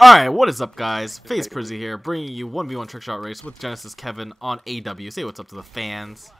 Alright, what is up guys? FaZe PryZee here, bringing you 1v1 Trickshot Race with Genesis Kevin on AW. Say what's up to the fans.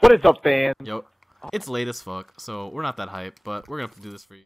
What is up, fans? Yo, it's late as fuck, so we're not that hype, but we're gonna have to do this for you.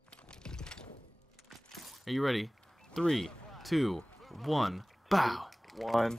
Are you ready? Three, two, one, bow! One.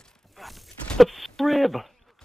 The rib.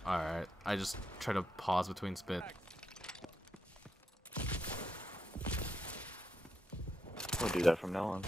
Alright, I just try to pause between spit. We'll do that from now on.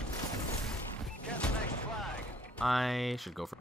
I should go for...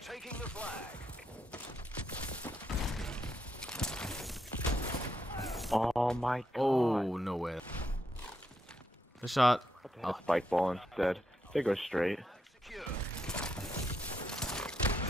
Taking the flag. Oh my oh, god. Oh, no way. The shot. What the hell? Spike ball instead. They go straight. Secure.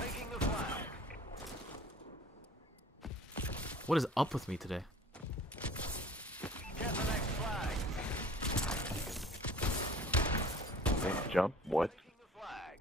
Taking the flag. What is up with me today? Get the next flag. They jump. What? Taking the flag.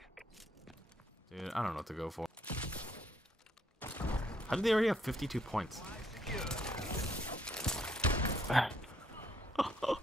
Dude, I don't know what to go for. How did they already have 52 points? Secure.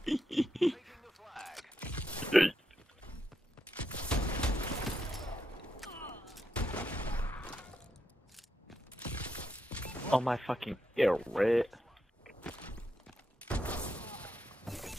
Taking the flag. oh my fucking yeah, red.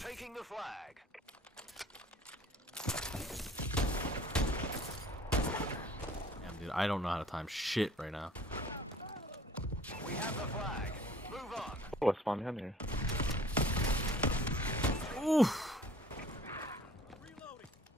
Taking the flag. Damn, dude, I don't know how to time shit right now. We have the flag. Move on. Oh, I spawned down here. Oof.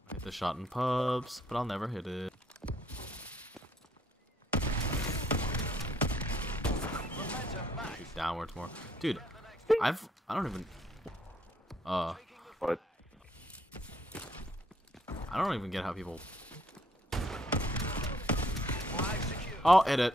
I hit the shot in pubs, but I'll never hit it. Shoot downwards more. Dude, I've I don't even uh What? I don't even get how people. I'll edit.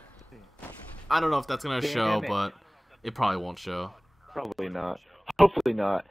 I don't know if that's gonna Damn show, it. but it probably won't show. Probably not. Hopefully not.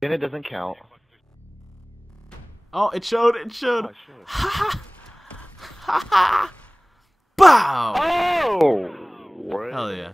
Then it doesn't count. Oh, it showed, it showed. Oh, shit. Ha ha! Bow! Oh! Hell yeah.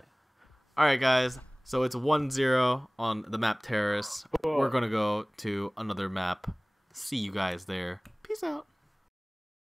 Alright, guys. So it's 1 0 on the map Terrace. We're going to go to another map. See you guys there. Peace out.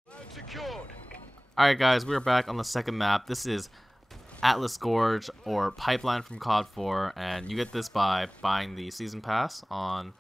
Flag secured. Alright, guys. We're back on the second map. This is Atlas Gorge or Pipeline from COD 4. And you get this by buying the Season Pass on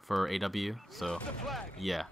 for AW. So, yeah.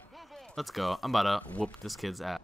Let's go. I'm about to whoop this kid's ass.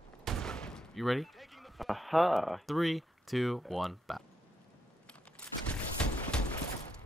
You ready? Aha. Three, two, one, back.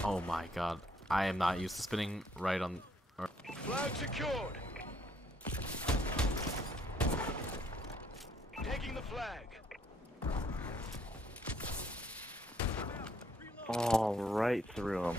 Oh my god. I am not used to spinning right on. Or, Flag secured. Taking the flag. Oh, right through him.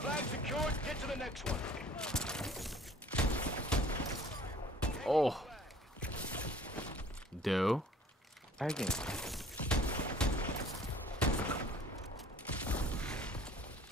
Flag secured. Get to the next one. oh. Do. Tagging.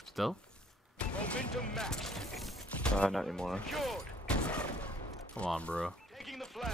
Still? Momentum maxed. Uh, not anymore. Secured. Come on, bro. Taking the flag.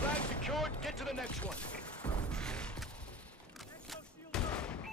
Flag secured. Get to the next one.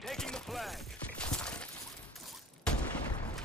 Taking the flag.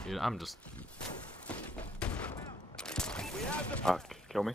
Dude, I'm just. We have the Fuck. Kill me.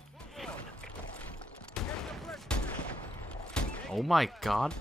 Oh my god.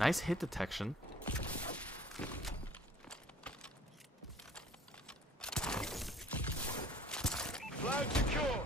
Nice hit detection.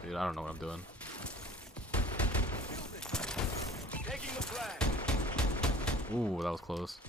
Dude, I don't know what I'm doing. Taking the flag. Ooh, that was close.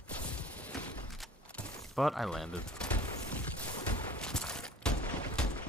But I landed.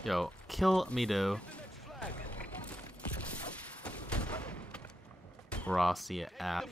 Yo, kill me, though. The next app.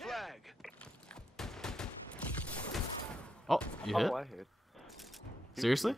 Oh, you hit? Oh, hit. Seriously?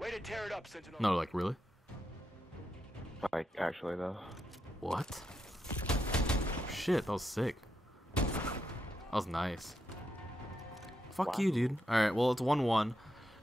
Way to tear it up, No, like really? Like, actually, though. What? Shit, that was sick. That was nice. Fuck Wow. you, dude. Alright, well, it's 1 1.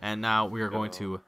And now we are going to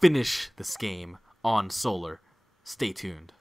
finish this game on Solar. Stay tuned.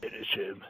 Finish him.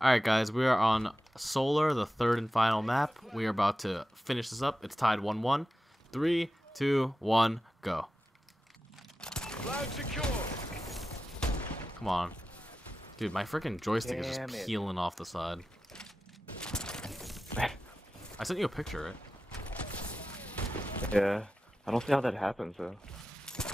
Alright, guys, we are on Solar, the third and final map. We are about to finish this up. It's tied 1 1. 3, 2, 1, go. Flag secure. Come on. Dude, my freaking joystick is just it. peeling off the side. I sent you a picture, right? Yeah. I don't see how that happens though.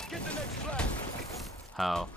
Get the next flag. How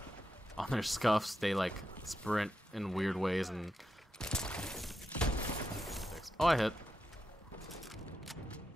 on their SCUFs they like sprint in weird ways and. Oh, I hit.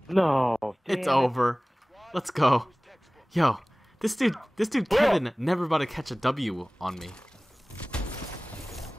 No. It's it. over. Let's go. Yo, this dude, this dude Kevin never about to catch a W on me.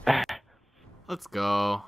Let's go.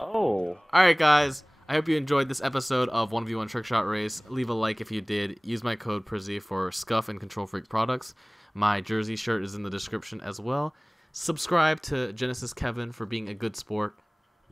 Oh. Alright, guys. I hope you enjoyed this episode of 1v1 Trick Shot Race. Leave a like if you did. Use my code PryZee for SCUF and KontrolFreek products. My jersey shirt is in the description as well. Subscribe to Genesis Kevin for being a good sport.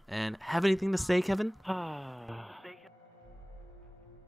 And have anything to say, Kevin?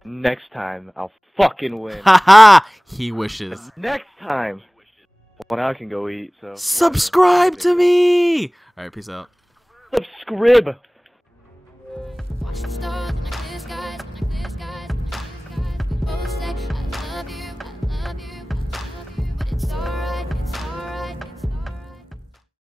Next time, I'll fucking win. Haha! he wishes. Next time. Well, now I can go eat. So Subscribe to me! Alright, peace out. Subscribe.